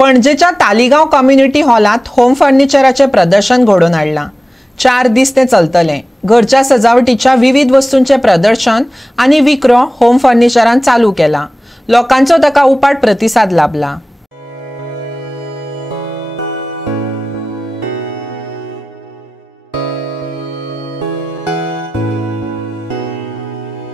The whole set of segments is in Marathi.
पणजेच्या तालिगांव कम्युनिटी हॉलात होम फर्निचराचे प्रदर्शन घडोवन हाडलां चार दीस ते चलतलें. घरच्या सजावटीच्या विविध वस्तूंचे प्रदर्शन आनी विक्रो होम फर्निचरान चालू केला. लोकांचो ताका उपाट प्रतिसाद लाभला.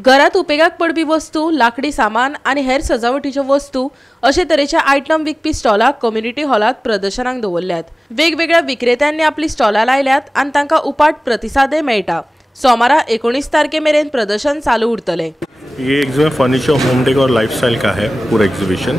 घरात उपेगाक पडपी वस्तू लाकडी सामान आनी हेर सजावटीच्यो वस्तू अशे तरेचे आयटम विकपी स्टॉलाक कम्युनिटी हॉलात प्रदर्शनाक दवरल्यात. वेगवेगळ्या विक्रेत्यांनी आपली स्टॉलां लायल्यात आनी तांकां उपाट प्रतिसादय मेळटा. सोमारा एकोणीस तारखे मेरेन प्रदर्शन चालू उरतलें. ये exhibition furniture home decor lifestyle का है पूरा एग्जीबिशन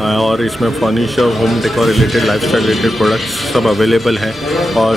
और इसमें furniture home decor related lifestyle related products सब अवेलेबल हैं. और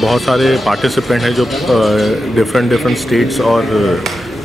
बहुत सारे पार्टिसिपेंट हैं जो डिफरेंट डिफरेंट स्टेट्स और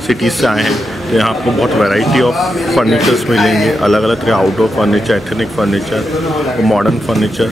सिटीज़ से आए हैं तो यहाँ आपको बहुत वैरायटी ऑफ़ फर्नीचर्स मिलेंगे। अलग अलग तरह outdoor furniture ethnic furniture modern furniture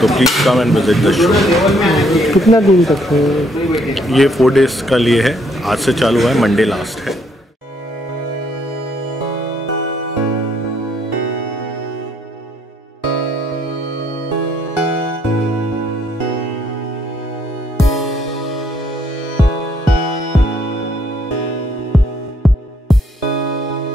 तो please come and visit the show कितना दिन तक है? ये फोर डेज़ का लिए है। आज से चालू हुआ है मंडे लास्ट है।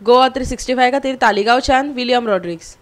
गोवा थ्री सिक्स्टी फाय खातीर तालिगांवच्यान विलियम रॉड्रिक्स